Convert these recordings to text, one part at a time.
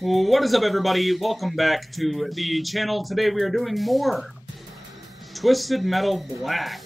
What is up, everybody? Welcome back to the channel. Today we are doing more Twisted Metal Black.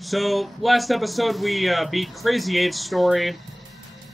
So, last episode we uh, beat Crazy Eight's story.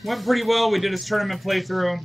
Went pretty well. We did his tournament playthrough.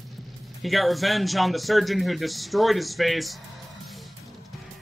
He got revenge on the surgeon who destroyed his face.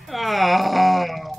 Ah,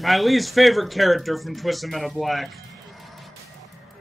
my least favorite character from Twisted Metal Black.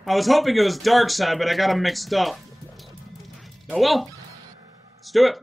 I was hoping it was Darkside, but I got him mixed up. Oh well. Let's do it.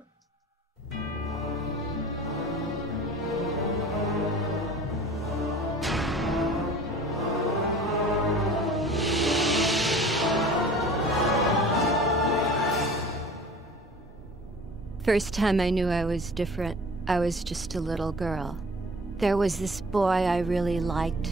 First time I knew I was different, I was just a little girl. There was this boy I really liked.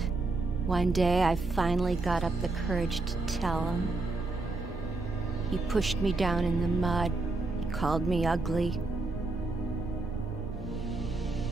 One day I finally got up the courage to tell him. He pushed me down in the mud. He called me ugly.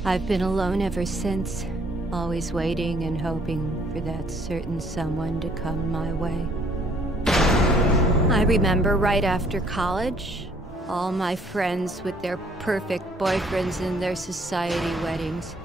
I've been alone ever since, always waiting and hoping for that certain someone to come my way. I remember right after college, all my friends with their perfect boyfriends and their society weddings.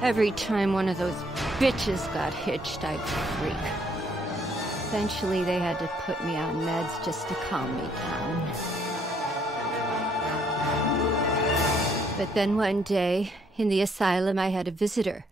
Every time one of those bitches got hitched, I'd freak. Eventually, they had to put me on meds just to calm me down. But then one day, in the asylum, I had a visitor.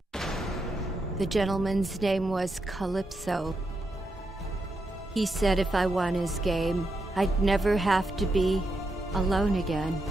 The gentleman's name was Calypso. He said if I won his game, I'd never have to be alone again.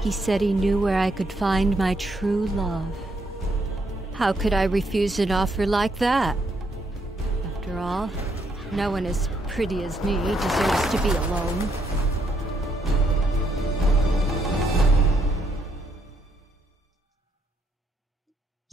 He said he knew where I could find my true love. How could I refuse an offer like that? After all, no one as pretty as me deserves to be alone.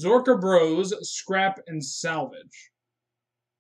Zorka Bros, Scrap and Salvage.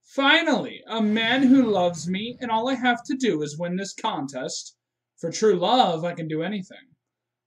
Finally, a man who loves me, and all I have to do is win this contest. For true love, I can do anything.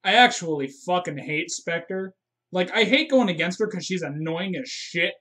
I actually fucking hate Spectre. Like, I hate going against her because she's annoying as shit.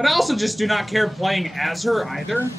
But I also just do not care playing as her either.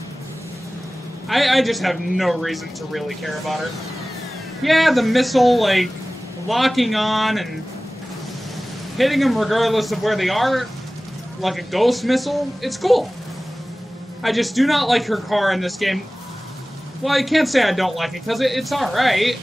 I, I just have no reason to really care about her. Yeah, the missile, like, locking on and hitting them regardless of where they are, like a ghost missile, it's cool. I just do not like her car in this game. Well, I can't say I don't like it, because it, it's alright.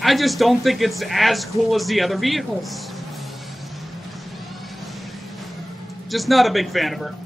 I just don't think it's as cool as the other vehicles. Just not a big fan of her.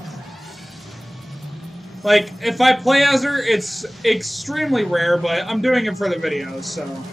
Like, if I play as her, it's extremely rare, but I'm doing it for the videos, so...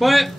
But,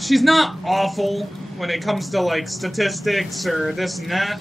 she's not awful when it comes to, like, statistics or this and that.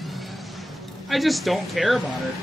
I just don't care about her.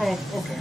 Oh, okay.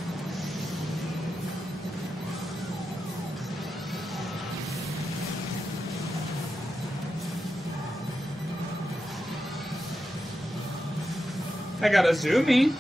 I got a zoomie.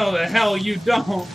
No, the hell you don't.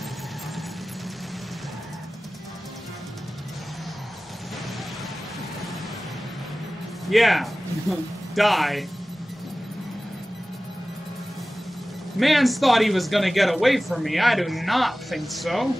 Yeah. Die. Mans thought he was gonna get away from me. I do not think so.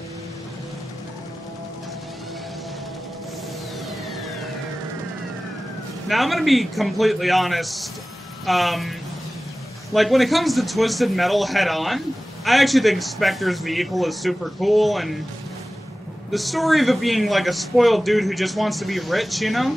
Now, I'm gonna be completely honest. Um, Like, when it comes to Twisted Metal head on, I actually think Spectre's vehicle is super cool, and the story of it being like a spoiled dude who just wants to be rich, you know?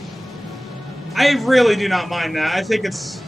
I really do not mind that. I think it's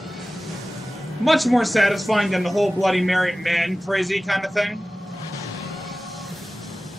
much more satisfying than the whole Bloody Mary man crazy kind of thing.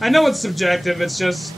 I know it's subjective, it's just...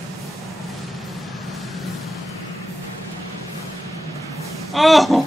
Oh!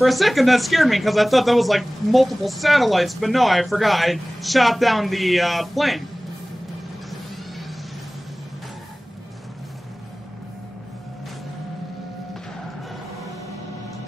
For a second, that scared me, because I thought that was, like, multiple satellites, but no, I forgot. I shot down the uh, plane.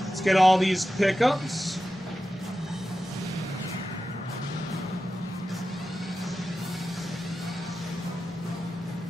Let's get all these pickups.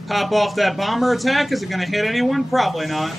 Pop off that bomber attack. Is it going to hit anyone? Probably not.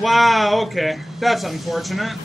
Wow, okay. That's unfortunate.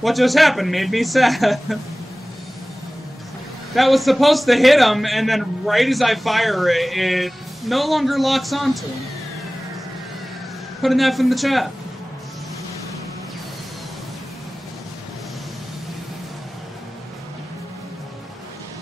What just happened made me sad. that was supposed to hit him, and then right as I fire it, it no longer locks onto him. Put an F in the chat.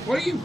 What are you...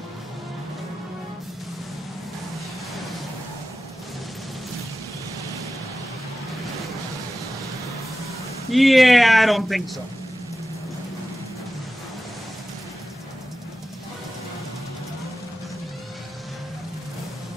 Yeah, I don't think so.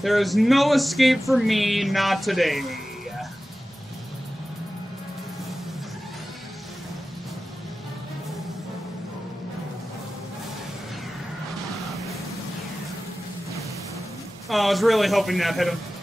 There is no escape for me, not today. Oh, I was really hoping that hit him.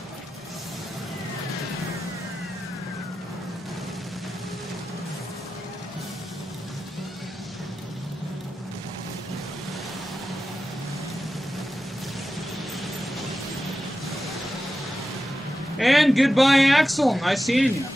Goodbye, Axel. Nice seeing you.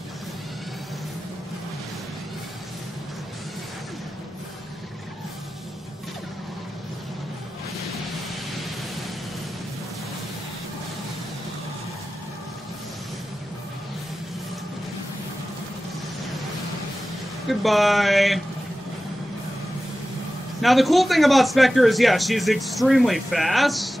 Now, the cool thing about Spectre is, yeah, she's extremely fast.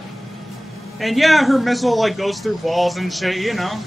And yeah, her missile, like, goes through walls and shit, you know.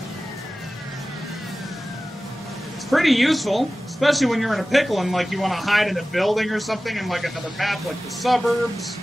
It's pretty useful, especially when you're in a pickle and, like, you want to hide in a building or something in, like, another map, like the suburbs.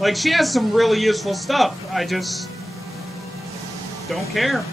Like, she has some really useful stuff. I just don't care.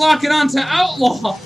Why it you locking on to Outlaw?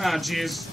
Ah, oh, jeez.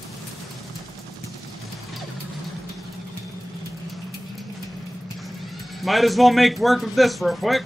Might as well make work of this real quick.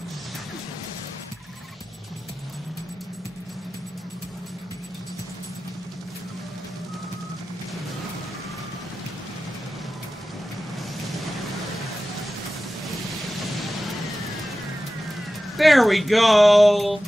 We go.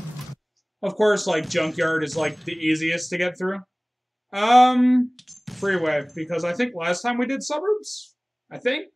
Of course, like, Junkyard is, like, the easiest to get through. Um, Freeway, because I think last time we did Suburbs? I think?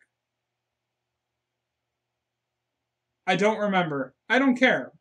I don't remember. I don't care.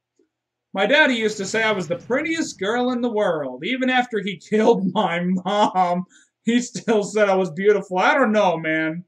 My daddy used to say I was the prettiest girl in the world. Even after he killed my mom, he still said I was beautiful. I don't know, man.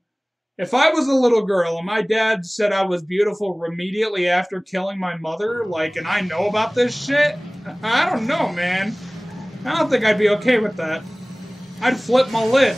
If I was a little girl and my dad said I was beautiful immediately after killing my mother, like, and I know about this shit, I don't know, man. I don't think I'd be okay with that. I'd flip my lid,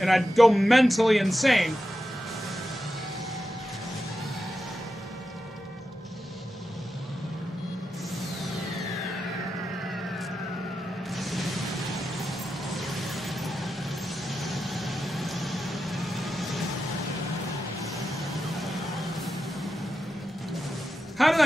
and I'd go mentally insane.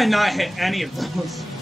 I not hit any of those?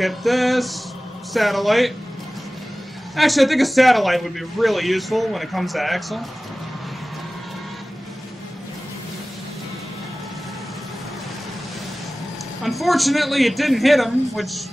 Skip this. Satellite. Actually, I think a satellite would be really useful when it comes to Axel. Unfortunately, it didn't hit him, which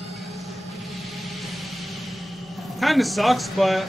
kind of sucks, but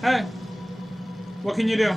hey, what can you do?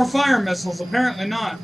More fire missiles, apparently not.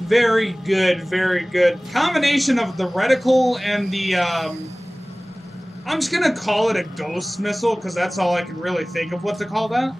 very good, very good. Combination of the reticle and the, um, I'm just gonna call it a ghost missile, because that's all I can really think of what to call that.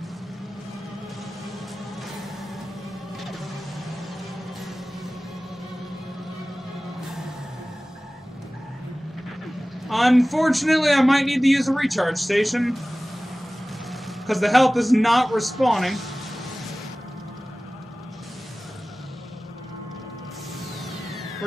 Unfortunately, I might need to use a recharge station. Because the health is not respawning.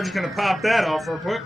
Just to pop that off real quick.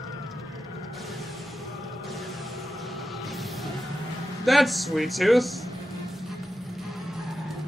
That's Sweet Tooth.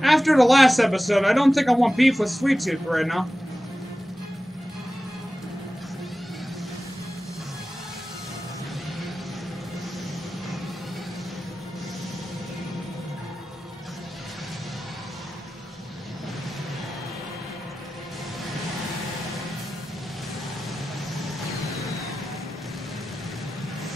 After the last episode, I don't think I want beef with Sweet Tooth right now.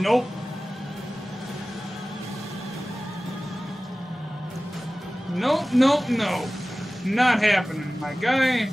Nope. Nope, nope, nope. Not happening, my guy.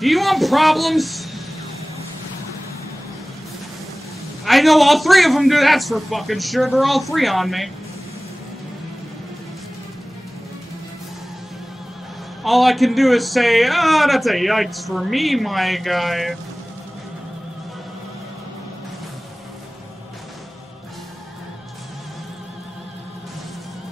Do you want problems? I know all three of them do, that's for fucking sure. They're all three on me. All I can do is say, ah, oh, that's a yikes for me, my guy.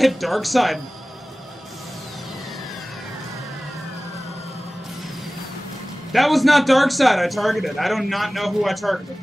Hit Darkside. That was not Darkside I targeted. I do not know who I targeted.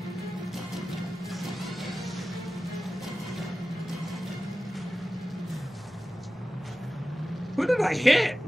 Who did I hit?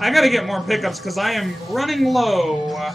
I gotta get more pickups because I am running low.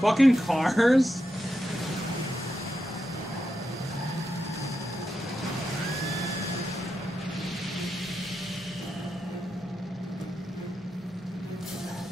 Fucking cars?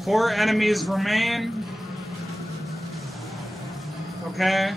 Four enemies remain. Okay.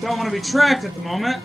Don't want to be tracked at the moment.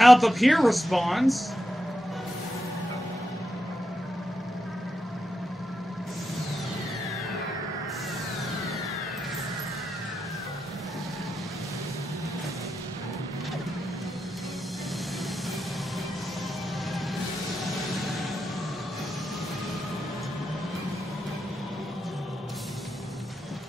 Health up here responds.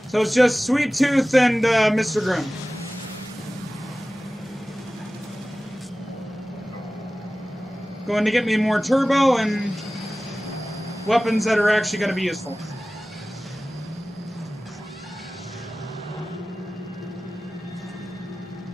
So it's just Sweet Tooth and uh, Mr. Grimm. Going to get me more turbo and weapons that are actually going to be useful.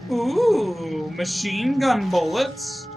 Ooh, machine gun bullets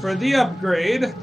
for the upgrade.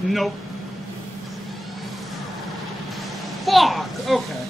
Nope. Fuck! Okay.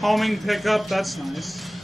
Homing pickup, that's nice.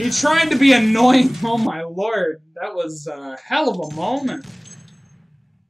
He tried to be annoying. Oh my lord, that was a hell of a moment.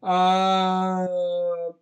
Uh,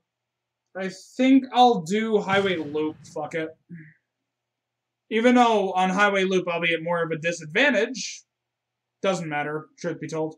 I think I'll do Highway Loop. Fuck it. Even though on Highway Loop I'll be at more of a disadvantage, doesn't matter, truth be told.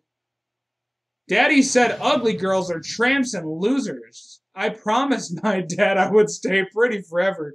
Daddy said ugly girls are tramps and losers. I promised my dad I would stay pretty forever.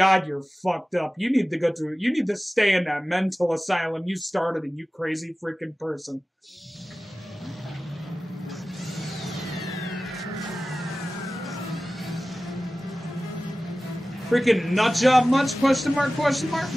God, you're fucked up. You need to go through, you need to stay in that mental asylum you started in, you crazy freaking person. Freaking nut job much? Question mark, question mark?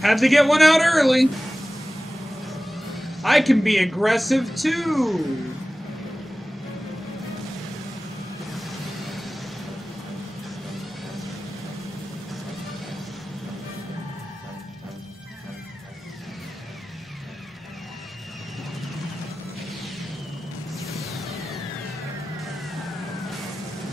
Had to get one out early. I can be aggressive too.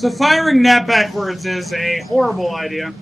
So firing that backwards is a horrible idea.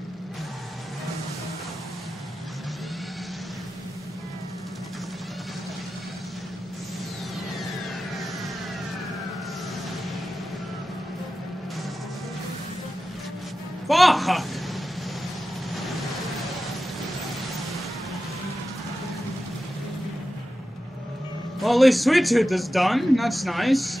Least Sweet Tooth is done. That's nice.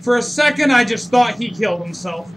For a second, I just thought he killed himself.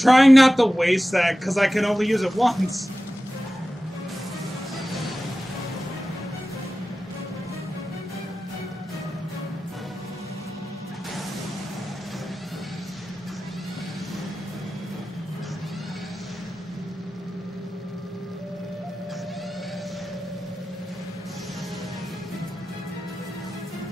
Trying not to waste that because I can only use it once.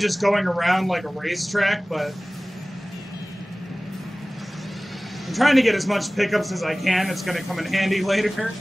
Just going around like a racetrack, but... I'm trying to get as much pickups as I can. It's going to come in handy later.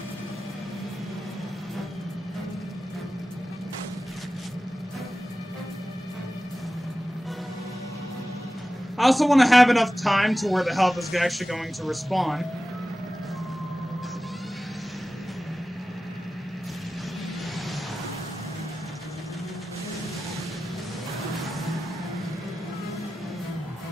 I also want to have enough time to where the health is actually going to respawn.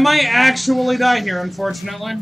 Might actually die here, unfortunately.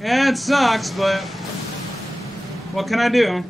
Yeah, it sucks, but what can I do?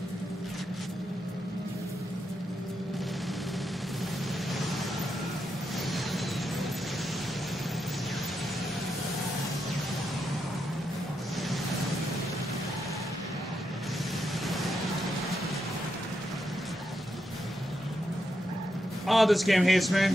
This game hates me.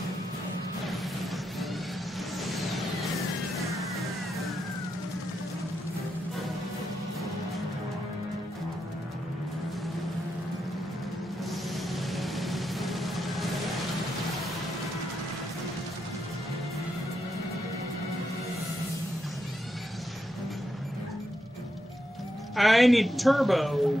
I need turbo.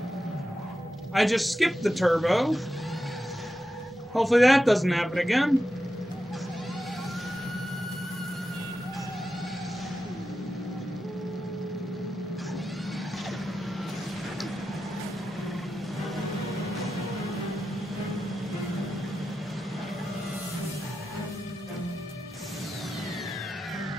I just skipped the turbo. Hopefully that doesn't happen again.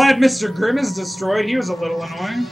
Glad Mr. Grimm is destroyed. He was a little annoying.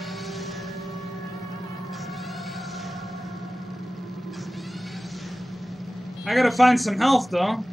I gotta find some health, though.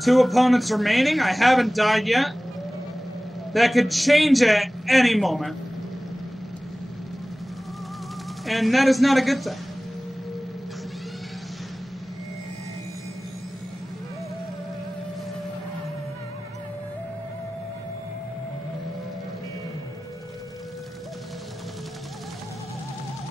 Two opponents remaining. I haven't died yet. That could change at any moment. And that is not a good thing.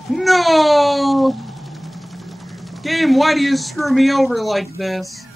No! Game, why do you screw me over like this?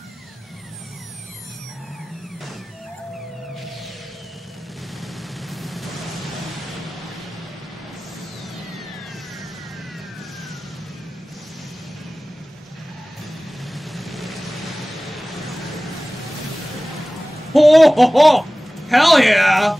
Oh, ho, ho. hell yeah!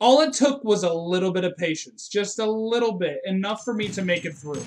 All it took was a little bit of patience. Just a little bit. Enough for me to make it through.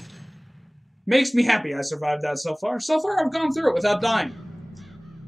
Makes me happy I survived that so far. So far, I've gone through it without dying.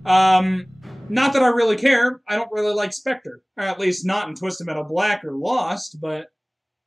Um, not that I really care. I don't really like Spectre. Or at least not in Twisted Metal Black or Lost, but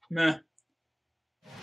meh.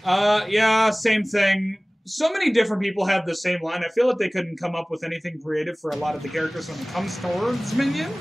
Uh, yeah, same thing. So many different people have the same line. I feel like they couldn't come up with anything creative for a lot of the characters when it comes towards Minion.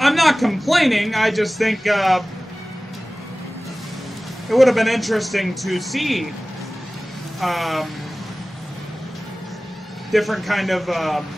I'm not complaining. I just think uh, it would have been interesting to see um, different kind of. Um,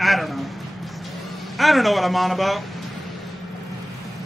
I don't know. I don't know what I'm on about.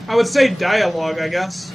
I would say dialogue, I guess.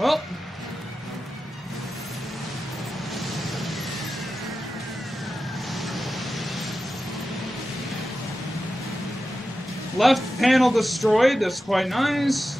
Well. Left panel destroyed, that's quite nice.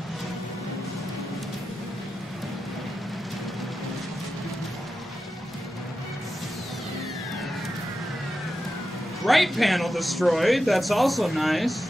Right panel destroyed, that's also nice.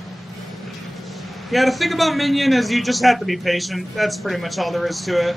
Yeah, to think about Minion is you just have to be patient. That's pretty much all there is to it.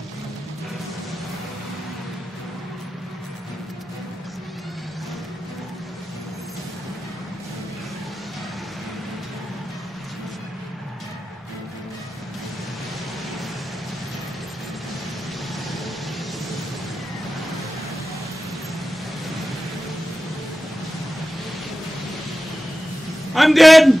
Dead!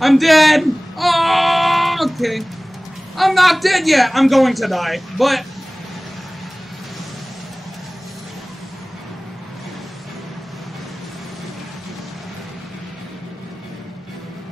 I'm dead! Oh, okay. I'm not dead yet! I'm going to die, but...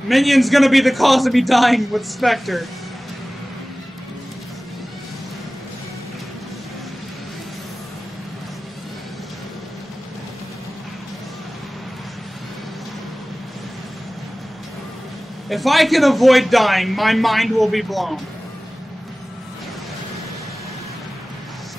Minion's gonna be the cause of me dying with Spectre. If I can avoid dying, my mind will be blown.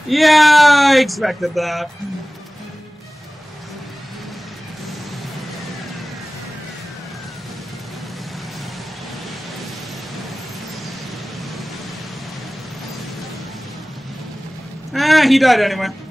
Yeah, I expected that. Ah, he died anyway.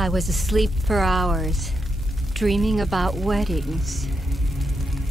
I was asleep for hours, dreaming about weddings.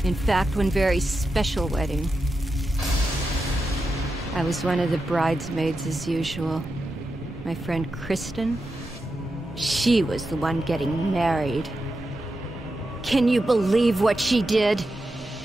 In fact, one very special wedding. I was one of the bridesmaids as usual. My friend Kristen, she was the one getting married. Can you believe what she did?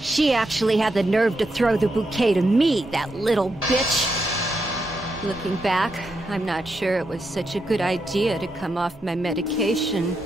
She actually had the nerve to throw the bouquet to me, that little bitch. Looking back, I'm not sure it was such a good idea to come off my medication.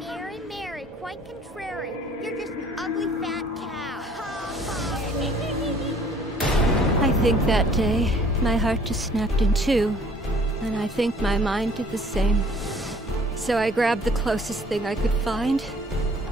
Mary, Mary, quite contrary. You're just an ugly fat cow. I think that day, my heart just snapped in two, and I think my mind did the same. So I grabbed the closest thing I could find,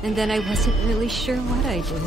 and then I wasn't really sure what I did.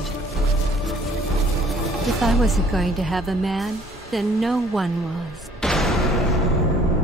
If I wasn't going to have a man, then no one was.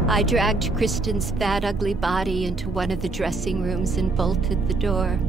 I dragged Kristen's fat, ugly body into one of the dressing rooms and bolted the door.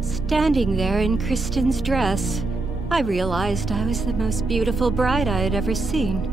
Standing there in Kristen's dress, I realized I was the most beautiful bride I had ever seen.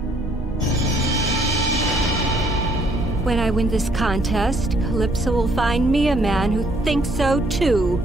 When I win this contest, Calypso will find me a man who thinks so too.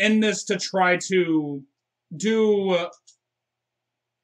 In this to try to do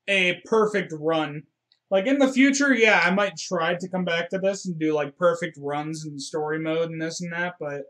a perfect run. Like in the future, yeah, I might try to come back to this and do like perfect runs in story mode and this and that, but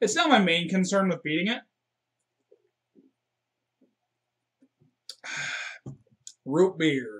it's not my main concern with beating it. Root beer.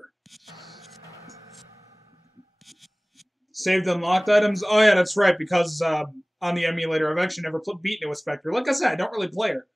Saved unlocked items. Oh yeah, that's right. Because uh, on the emulator, I've actually never beaten it with Spectre. Like I said, I don't really play her.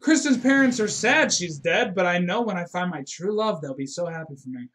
Kristen's parents are sad she's dead, but I know when I find my true love, they'll be so happy for me.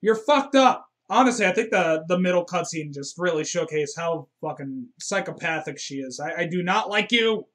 You're fucked up. Honestly, I think the the middle cutscene just really showcased how fucking psychopathic she is. I, I do not like you,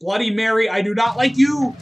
Bloody Mary. I do not like you.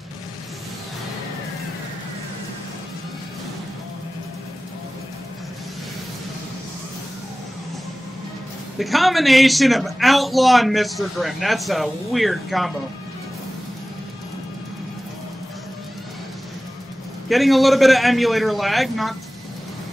The combination of Outlaw and Mr. Grimm, that's a weird combo. Getting a little bit of emulator lag, not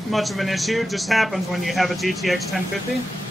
much of an issue, just happens when you have a GTX 1050.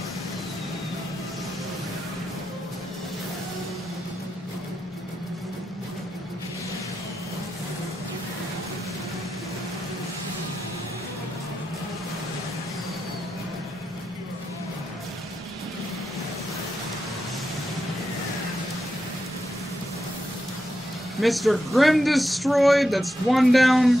Mr. Grimm destroyed. That's one down.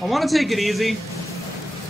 I want to take it easy.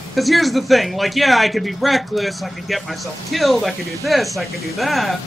Because here's the thing. Like, yeah, I could be reckless. I could get myself killed. I could do this. I could do that.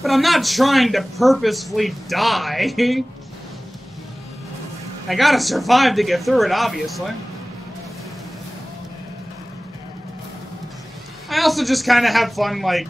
But I'm not trying to purposefully die. I gotta survive to get through it, obviously. I also just kind of have fun, like,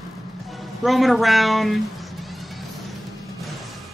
roaming around,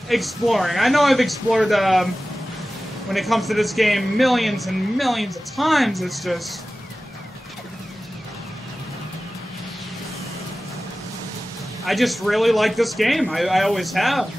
exploring. I know I've explored, um, when it comes to this game, millions and millions of times. It's just... I just really like this game. I, I always have.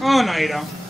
Oh, no, you don't.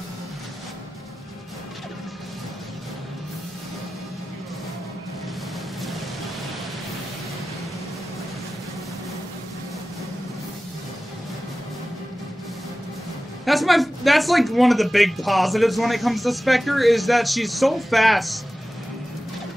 Like one of the big positives when it comes to Spectre is that she's so fast.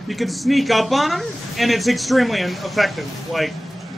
You can sneak up on him, and it's extremely effective. Like,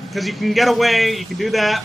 because you can get away, you can do that.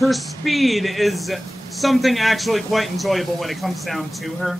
Her speed is something actually quite enjoyable when it comes down to her.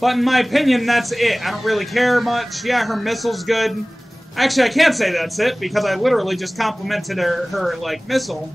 But in my opinion, that's it. I don't really care much. Yeah, her missile's good. Actually, I can't say that's it, because I literally just complimented her, her like, missile.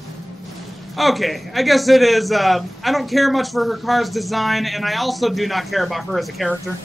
Okay, I guess it is, uh, I don't care much for her car's design, and I also do not care about her as a character.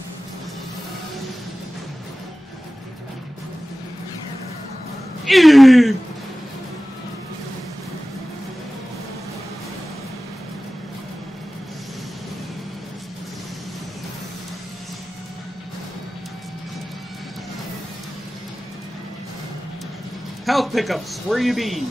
Health pickups, where you be?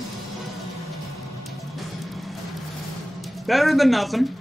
Better than nothing.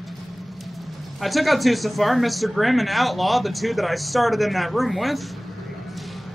I took out two so far, Mr. Grimm and Outlaw, the two that I started in that room with.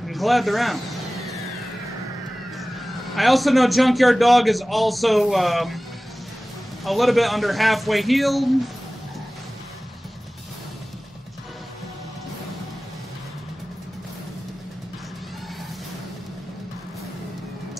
I'm glad they're out. I also know Junkyard Dog is also um, a little bit under halfway healed.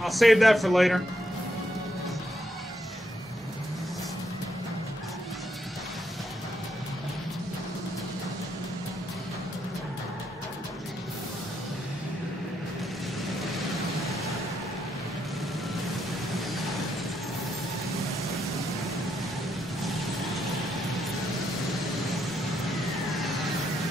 I'll save that for later.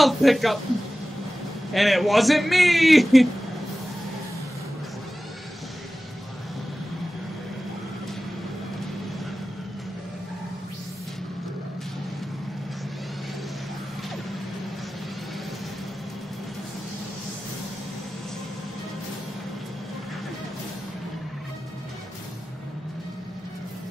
Up the health pickup! And it wasn't me!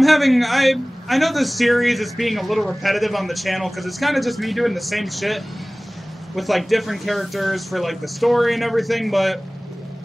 I'm having I I know this series is being a little repetitive on the channel because it's kind of just me doing the same shit with like different characters for like the story and everything. But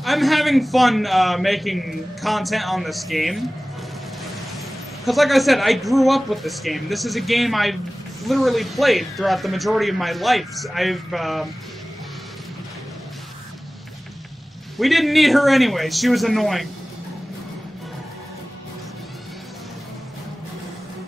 I'm having fun uh, making content on this game because, like I said, I grew up with this game. This is a game I've literally played throughout the majority of my life. I've um, we didn't need her anyway. She was annoying.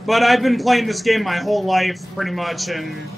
But I've been playing this game my whole life, pretty much, and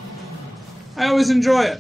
I always enjoy it.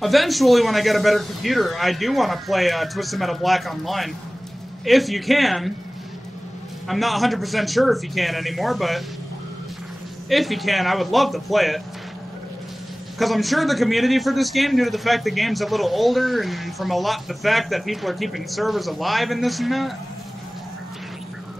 Eventually, when I get a better computer, I do want to play uh, Twisted Metal Black online. If you can. I'm not 100% sure if you can anymore, but if you can, I would love to play it. Because I'm sure the community for this game, due to the fact the game's a little older, and from a lot the fact that people are keeping servers alive and this and that,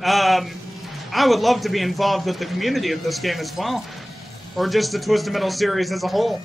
um, I would love to be involved with the community of this game as well. Or just the Twisted Metal series as a whole.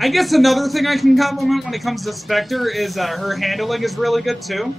I guess another thing I can compliment when it comes to Spectre is uh, her handling is really good too.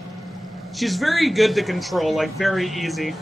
She's very good to control, like very easy.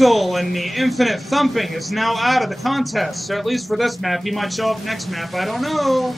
Axel and the infinite thumping is now out of the contest, or at least for this map. He might show up next map, I don't know.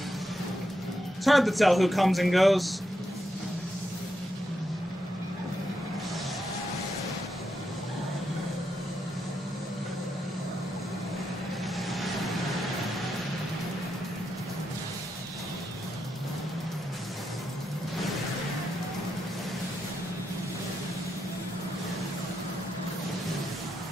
It's hard to tell who comes and goes.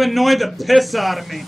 You annoy the piss out of me.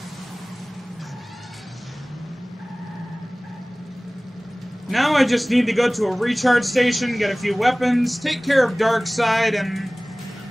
Now I just need to go to a recharge station, get a few weapons, take care of Darkside, and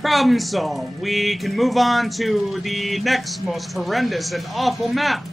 problem solved. We can move on to the next most horrendous and awful map.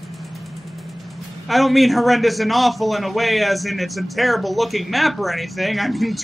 I don't mean horrendous and awful in a way as in it's a terrible looking map or anything. I mean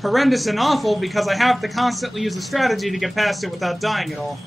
horrendous and awful because I have to constantly use a strategy to get past it without dying at all.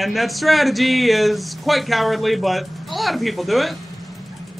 And that strategy is quite cowardly, but a lot of people do it.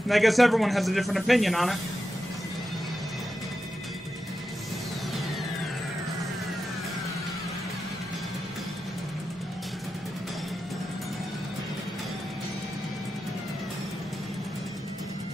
And I guess everyone has a different opinion on it.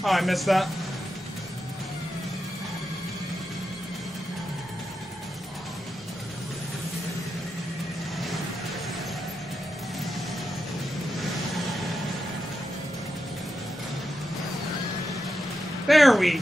Oh, I missed that.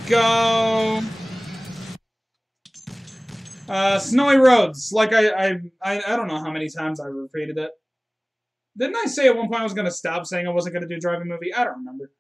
Go. Uh, snowy roads. Like I, I, I, don't know how many times I repeated it. Didn't I say at one point I was going to stop saying I wasn't going to do a driving movie? I don't remember.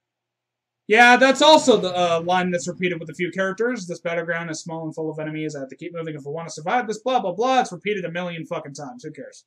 Yeah, that's also the uh, line that's repeated with a few characters. This battleground is small and full of enemies. I have to keep moving if I want to survive this. Blah blah blah. It's repeated a million fucking times. Who cares?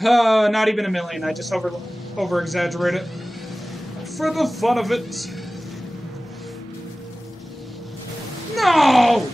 Uh, not even a million. I just over over exaggerate it for the fun of it. No!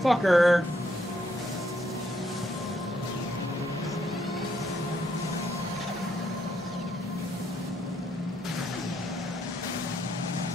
Fucker.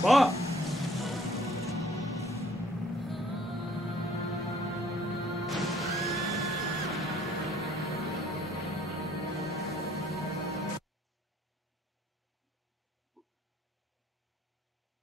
Fuck.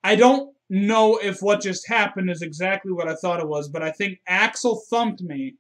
I don't know if what just happened is exactly what I thought it was, but I think Axel thumped me,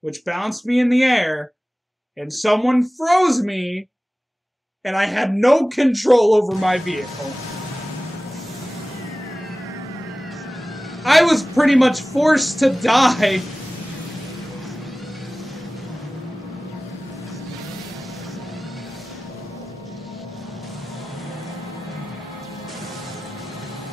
which bounced me in the air, and someone froze me, and I had no control over my vehicle. I was pretty much forced to die.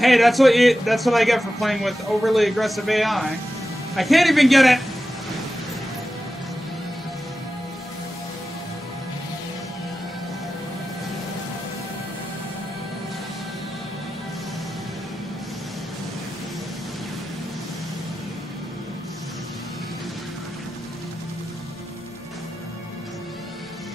Hey, that's what you, that's what I get for playing with overly aggressive AI. I can't even get it.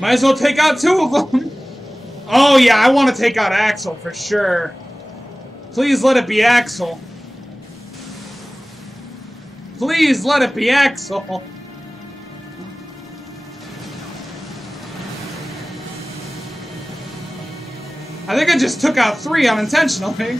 Might as well take out two of them. Oh yeah, I want to take out Axel for sure. Please let it be Axel. Please let it be Axel. I think I just took out three unintentionally.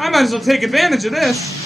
I might as well take advantage of this.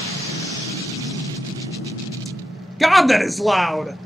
God, that is loud.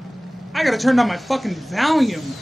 I gotta turn down my fucking volume.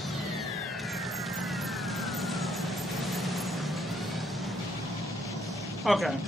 Okay.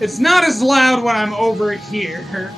It's not as loud when I'm over here.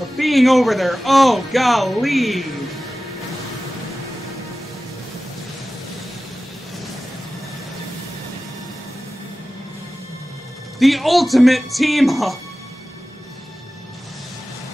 But being over there, oh golly. Ultimate team up.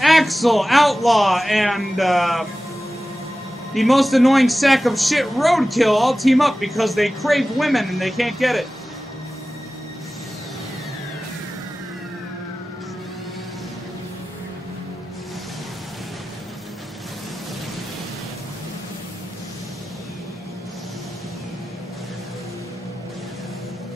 Axel, Outlaw, and uh, the most annoying sack of shit, Roadkill, all team up because they crave women and they can't get it.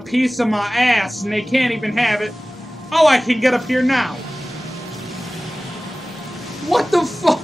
A piece of my ass and they can't even have it. Oh, I can get up here now. What the fuck?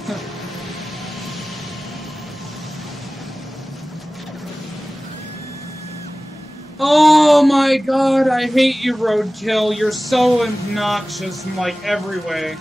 Oh my god, I hate you, Roadkill. You're so obnoxious in like every way.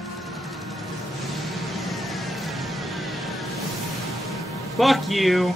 Fuck you,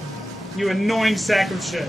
you annoying sack of shit.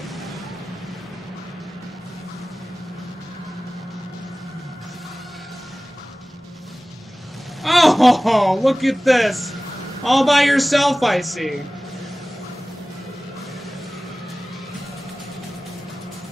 Oh, look at this. All by yourself, I see.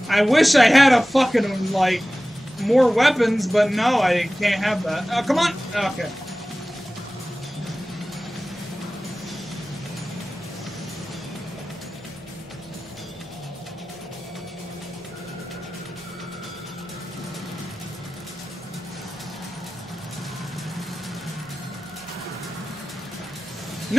I wish I had a fucking, like, more weapons, but no, I can't have that. Oh, come on! Okay.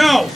No!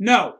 No!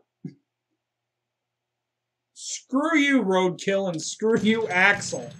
Screw you, Roadkill, and screw you, Axel.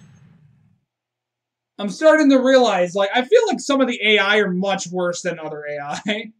I'm starting to realize, like, I feel like some of the AI are much worse than other AI.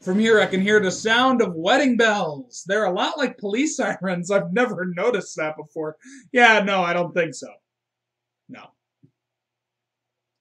From here, I can hear the sound of wedding bells. They're a lot like police sirens. I've never noticed that before. Yeah, no, I don't think so. No.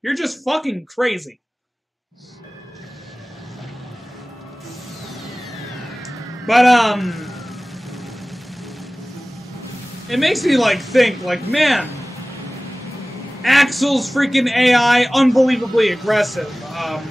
You're just fucking crazy. But, um... It makes me, like, think, like, man... Axel's freaking AI, unbelievably aggressive. Um...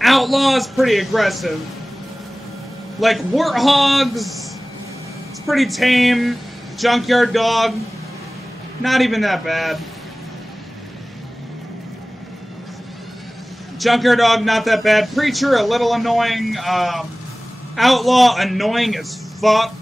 Outlaw's pretty aggressive. Like, Warthogs... It's pretty tame. Junkyard Dog... Not even that bad. Junkyard Dog, not that bad. Preacher, a little annoying. Um, Outlaw, annoying as fuck.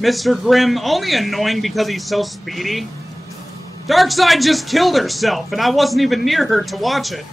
Mr. Grimm, only annoying because he's so speedy. Darkside just killed herself, and I wasn't even near her to watch it.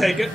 Take it.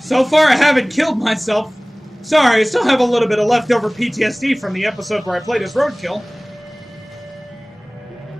So far, I haven't killed myself. Sorry, I still have a little bit of leftover PTSD from the episode where I played as Roadkill.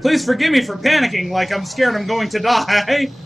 Please forgive me for panicking like I'm scared I'm going to die.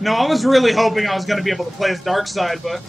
No, I was really hoping I was going to be able to play as Darkside, but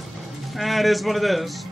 eh, that is what it is.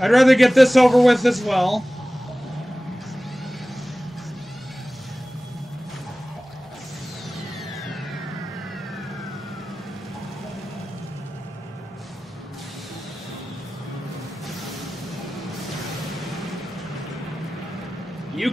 I'd rather get this over with as well.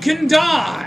Can die!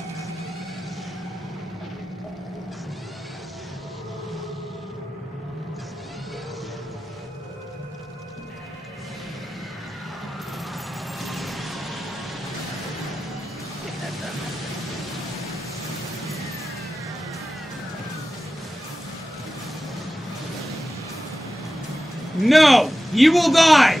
You will die!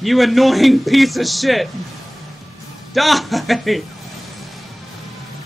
You annoying piece of shit! Die!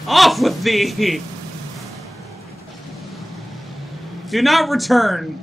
Off with thee! Do not return.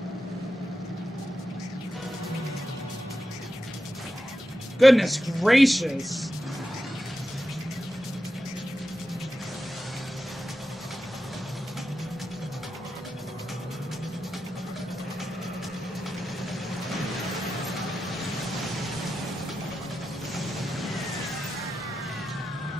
Goodness gracious.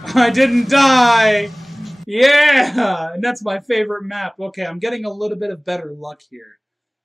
I didn't die! Yeah! And that's my favorite map. Okay, I'm getting a little bit of better luck here.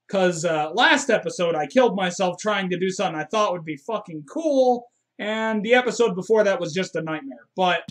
Because uh, last episode, I killed myself trying to do something I thought would be fucking cool, and the episode before that was just a nightmare. But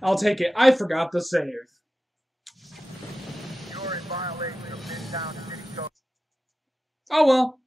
I'll take it. I forgot to save. You're in violation of Midtown City Code. Oh well.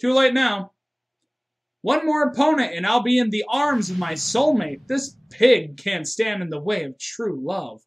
Too late now. One more opponent, and I'll be in the arms of my soulmate. This pig can't stand in the way of true love.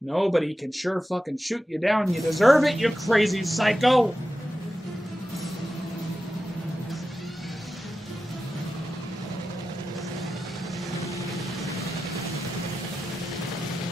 Nobody can sure fucking shoot you down. You deserve it, you crazy psycho!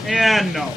And no.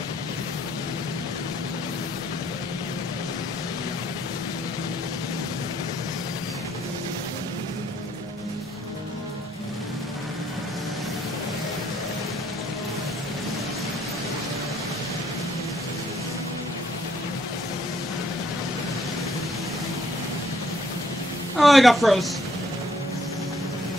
I got froze.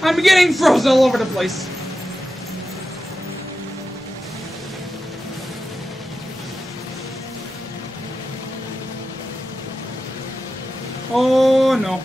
I'm getting froze all over the place. Oh no.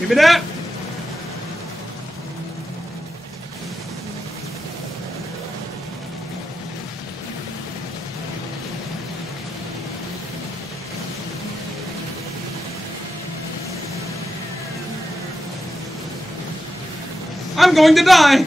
Give me that. I'm going to die.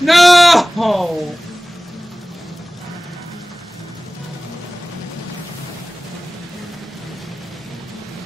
No!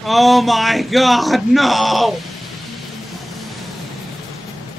Oh my god, no!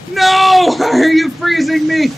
No! Why are you freezing me?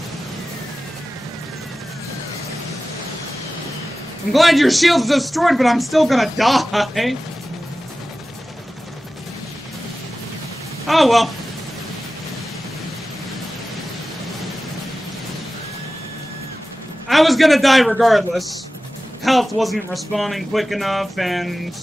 I'm glad your shield's destroyed, but I'm still gonna die. Oh well. I was gonna die regardless. Health wasn't responding quick enough, and...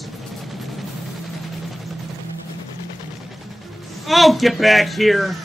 Oh, get back here!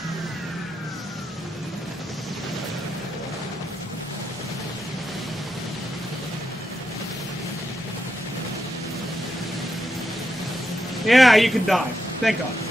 Yeah, you can die. Thank God.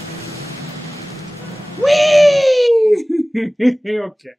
okay.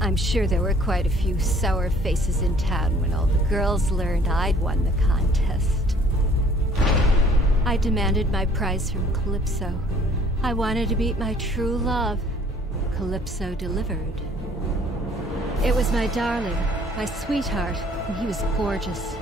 I'm sure there were quite a few sour faces in town when all the girls learned I'd won the contest. I demanded my prize from Calypso. I wanted to meet my true love. Calypso delivered. It was my darling, my sweetheart, and he was gorgeous.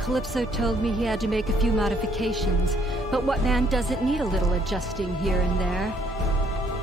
Calypso told me he had to make a few modifications, but what man doesn't need a little adjusting here and there?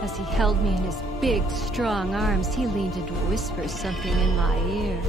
As he held me in his big, strong arms, he leaned in to whisper something in my ear.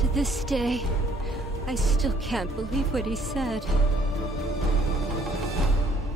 To this day, I still can't believe what he said.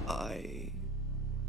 I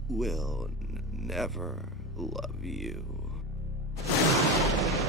will never love you.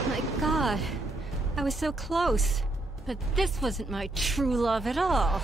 My god, I was so close. But this wasn't my true love at all.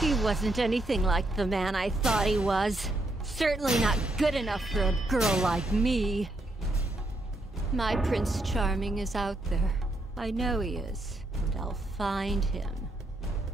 He wasn't anything like the man I thought he was. Certainly not good enough for a girl like me. My Prince Charming is out there. I know he is, and I'll find him.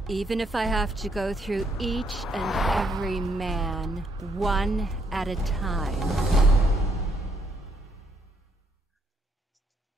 Even if I have to go through each and every man, one at a time.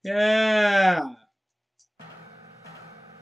Yeah.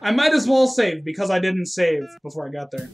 I might as well save because I didn't save before I got there.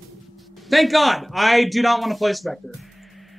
Thank God! I do not want to play Spectre.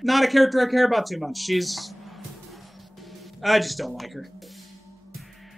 Not a character I care about too much. She's... I just don't like her.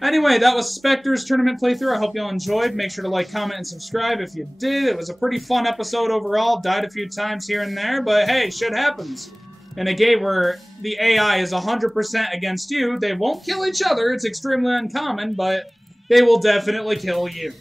Anyway, that was Spectre's tournament playthrough. I hope y'all enjoyed. Make sure to like, comment, and subscribe if you did. It was a pretty fun episode overall. Died a few times here and there, but hey, shit happens. In a game where the AI is 100% against you, they won't kill each other. It's extremely uncommon, but they will definitely kill you.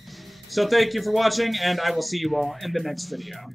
So thank you for watching, and I will see you all in the next video.